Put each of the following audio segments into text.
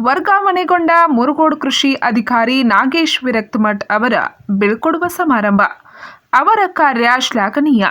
ವರ್ಗಾವಣೆಗೊಂಡ ಮುರುಗೋಡು ಕೃಷಿ ಅಧಿಕಾರಿ ನಾಗೇಶ್ ವಿರಕ್ತಮಠ್ ಅವರ ಬೀಳ್ಕೊಡುವ ಸಮಾರಂಭ. ಅವರ ಕಾರ್ಯ ಶ್ಲಾಘನೀಯ.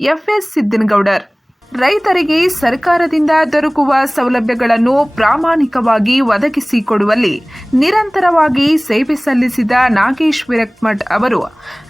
ಎಫ್ಎಸ್ ಸಿದ್ದನಗೌಡರ್ ರೈತರಿಗೆ ಸರ್ಕಾರದಿಂದ ದೊರಕುವ ಸೌಲಭ್ಯಗಳನ್ನು ಪ್ರಾಮಾಣಿಕವಾಗಿ ಒದಗಿಸಿಕೊಡುವಲ್ಲಿ ನಿರಂತರವಾಗಿ ಸೇವೆ ಸಲ್ಲಿಸಿದ ನಾಗೇಶ್ ವಿರಕ್ಮಠ್ ಅವರು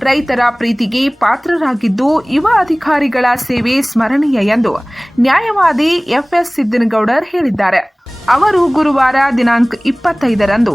ರೈತರ ಪ್ರೀತಿಗೆ ಪಾತ್ರರಾಗಿದ್ದು, ಯುವ ಅಧಿಕಾರಿಗಳ ಸೇವೆ ಸ್ಮರಣೀಯ ಎಂದು ನ್ಯಾಯವಾದಿ ಎಫ್ಎಸ್ ಸಿದ್ದನಗೌಡರ್ ಹೇಳಿದ್ದಾರೆ. ಅವರು ಗುರುವಾರ ದಿನಾಂಕ ಇಪ್ಪತ್ತೈದರಂದು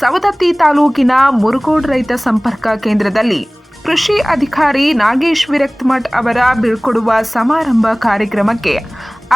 ಸವದತ್ತಿ ತಾಲೂಕಿನ ಮುರುಗೋಡ್ ರೈತ ಸಂಪರ್ಕ ಕೇಂದ್ರದಲ್ಲಿ ಕೃಷಿ ಅಧಿಕಾರಿ ನಾಗೇಶ್ ವಿರಕ್ತಮಠ್ ಅವರ ಬೀಳ್ಕೊಡುವ ಸಮಾರಂಭ ಕಾರ್ಯಕ್ರಮಕ್ಕೆ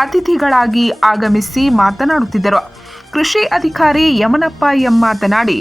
ಅತಿಥಿಗಳಾಗಿ ಆಗಮಿಸಿ ಮಾತನಾಡುತ್ತಿದ್ದರು. ಕೃಷಿ ಅಧಿಕಾರಿ ಯಮನಪ್ಪ ಎಂ ಮಾತನಾಡಿ,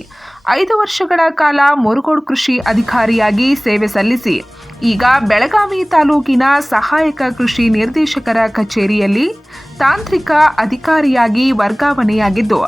ಐದು ವರ್ಷಗಳ ಕಾಲ ಮುರುಗೋಡ್ ಕೃಷಿ ಅಧಿಕಾರಿಯಾಗಿ ಸೇವೆ ಸಲ್ಲಿಸಿ ಈಗ ಬೆಳಗಾವಿ ತಾಲೂಕಿನ ಸಹಾಯಕ ಕೃಷಿ ನಿರ್ದೇಶಕರ ಕಚೇರಿಯಲ್ಲಿ ತಾಂತ್ರಿಕ ಅಧಿಕಾರಿಯಾಗಿ ವರ್ಗಾವಣೆಯಾಗಿದ್ದು,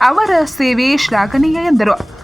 ಅವರ ಸೇವೆ ಶ್ಲಾಘನೀಯ ಎಂದರು.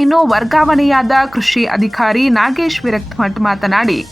ಇನ್ನು ವರ್ಗಾವಣೆಯಾದ ಕೃಷಿ ಅಧಿಕಾರಿ ನಾಗೇಶ್ ವಿರಕ್ಮಠ್ ಮಾತನಾಡಿ,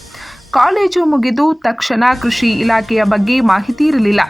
ಕಾಲೇಜು ಮುಗಿದು ತಕ್ಷಣ ಕೃಷಿ ಇಲಾಖೆಯ ಬಗ್ಗೆ ಮಾಹಿತಿ ಇರಲಿಲ್ಲ.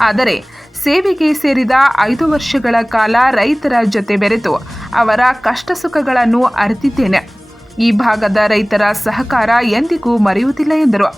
ಆದರೆ ಸೇವೆಗೆ ಸೇರಿದ ಐದು ವರ್ಷಗಳ ಕಾಲ ರೈತರ ಜೊತೆ ಬೆರೆತು ಅವರ ಕಷ್ಟ ಸುಖಗಳನ್ನು ಅರಿತಿದ್ದೇನೆ. ಈ ಭಾಗದ ರೈತರ ಸಹಕಾರ ಎಂದಿಗೂ ಮರೆಯುವುದಿಲ್ಲ ಎಂದರು.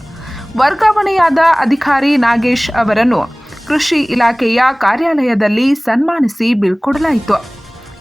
ವರ್ಗಾವಣೆಯಾದ ಅಧಿಕಾರಿ ನಾಗೇಶ್ ಅವರನ್ನು ಕೃಷಿ ಇಲಾಖೆಯ ಕಾರ್ಯಾಲಯದಲ್ಲಿ ಸನ್ಮಾನಿಸಿ ಬೀಳ್ಕೊಡಲಾಯಿತು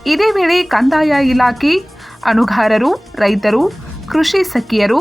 ಇದೇ ವೇಳೆ ಕಂದಾಯ ಇಲಾಖೆ ಅನುಗಾರರು ರೈತರು, ಕೃಷಿ ಸಖಿಯರು,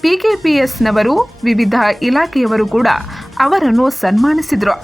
ಪಿಕೆಪಿಎಸ್ನವರು, ವಿವಿಧ ಇಲಾಖೆಯವರು ಕೂಡ ಅವರನ್ನು ಸನ್ಮಾನಿಸಿದರು.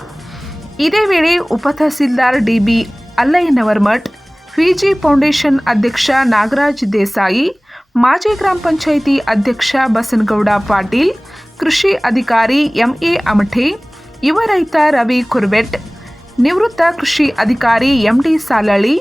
ಇದೇ ವೇಳೆ ಉಪತಹಸೀಲ್ದಾರ್ ಡಿಬಿ ಅಲ್ಲಯ್ಯನವರ್ ಮಠ್ ಫಿಜಿ ಫೌಂಡೇಶನ್ ಅಧ್ಯಕ್ಷ ನಾಗರಾಜ್ ದೇಸಾಯಿ ಮಾಜಿ ಗ್ರಾಮ ಪಂಚಾಯಿತಿ ಅಧ್ಯಕ್ಷ ಬಸನಗೌಡ ಪಾಟೀಲ್, ಕೃಷಿ ಅಧಿಕಾರಿ ಎಂಎ ಅಮಠಿ, ಯುವ ರೈತ ರವಿ ಕುರ್ವೆಟ್, ನಿವೃತ್ತ ಕೃಷಿ ಅಧಿಕಾರಿ ಎಂಡಿ ಸಾಲಳಿ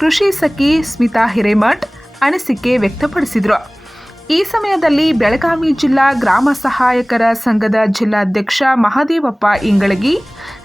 ಕೃಷಿ ಸಖಿ ಸ್ಮಿತಾ ಹಿರೇಮಠ್ ಅನಿಸಿಕೆ ವ್ಯಕ್ತಪಡಿಸಿದರು. ಈ ಸಮಯದಲ್ಲಿ ಬೆಳಗಾವಿ ಜಿಲ್ಲಾ ಗ್ರಾಮ ಸಹಾಯಕರ ಸಂಘದ ಜಿಲ್ಲಾಧ್ಯಕ್ಷ ಮಹಾದೇವಪ್ಪ ಇಂಗಳಗಿ,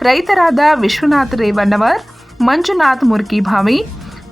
ರೈತರಾದ ವಿಶ್ವನಾಥ್ ರೇವಣ್ಣವರ್, ಮಂಜುನಾಥ್ ಮುರ್ಕಿಭಾವಿ,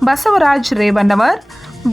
ಬಸವರಾಜ್ ರೇವಣ್ಣವರ್,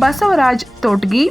ಬಸವರಾಜ್ ತೋಟ್ಗಿ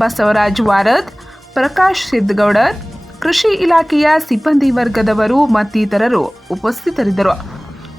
ಬಸವರಾಜ್ ವಾರದ್, ಪ್ರಕಾಶ್ ಸಿದ್ದಗೌಡರ್ ಕೃಷಿ ಇಲಾಖೆಯ ಸಿಬ್ಬಂದಿ ವರ್ಗದವರು ಮತ್ತಿತರರು ಉಪಸ್ಥಿತರಿದ್ದರು.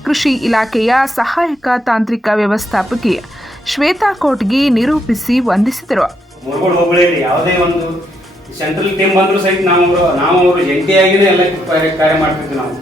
ಕೃಷಿ ಇಲಾಖೆಯ ಸಹಾಯಕ ತಾಂತ್ರಿಕ ವ್ಯವಸ್ಥಾಪಕಿ ಶ್ವೇತಾ ಕೋಟ್ಗಿ ನಿರೂಪಿಸಿ ವಂದಿಸಿದರು. ಯಾವುದೇ ಒಂದು ಸೆಂಟ್ರಲ್ ಟೀಮ್ ಬಂದರೂ ಸಹಿತ ನಾವು ನಾವು ಅವರು ಜಂಟಿಯಾಗಿಯೇ ಎಲ್ಲ ಕಾರ್ಯ ಮಾಡ್ತಿದ್ವಿ ನಾವು.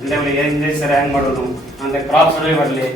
ಅಂದ್ರೆ ಏನು ಸರ್ ಹ್ಯಾಂಗ್ ಮಾಡೋದು. ಅಂತ ಕ್ರಾಪ್ ಸರ್ವೆ ಬರಲಿ,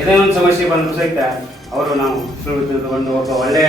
ಏನೇ ಒಂದು ಸಮಸ್ಯೆ ಬಂದರೂ ಸಹಿತ ಅವರು ನಾವು ಒಂದು ಒಬ್ಬ ಒಳ್ಳೆ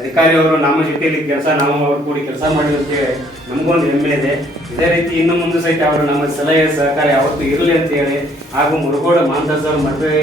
ಅಧಿಕಾರಿ ಅವರು ನಮ್ಮ ಜೊತೆಯಲ್ಲಿ ಕೆಲಸ, ನಾವು ಅವರು ಕೂಡಿ ಕೆಲಸ ಮಾಡಿರೋದಕ್ಕೆ ನಮಗೊಂದು ಹೆಮ್ಮೆ ಇದೆ. ಇದೇ ರೀತಿ ಇನ್ನು ಮುಂದೆ ಸಹಿತ ಅವರು ನಮ್ಮ ಸಲಹೆ, ಸಹಕಾರ ಯಾವತ್ತೂ ಇರಲಿ ಅಂತ ಹೇಳಿ, ಹಾಗೂ ಮುರುಗೋಡು ಮಾನದಾಸ್ ಅವರು ಮದುವೆ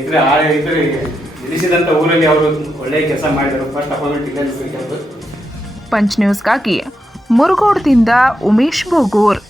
ಇದ್ರೆ ಆ ಇದ್ರೆ ನಿಲ್ಲಿಸಿದಂಥ ಊರಲ್ಲಿ ಅವರು ಒಳ್ಳೆಯ ಕೆಲಸ ಮಾಡಿದರು. ಫಸ್ಟ್ ಅಪಾಯಿಂಟ್ಮೆಂಟ್ ಇಲ್ಲ ಪಂಚ್ ನ್ಯೂಸ್ಗಾಗಿ ಮುರುಗೋಡದಿಂದ ಉಮೇಶ್ ಬೋಗೂರ್.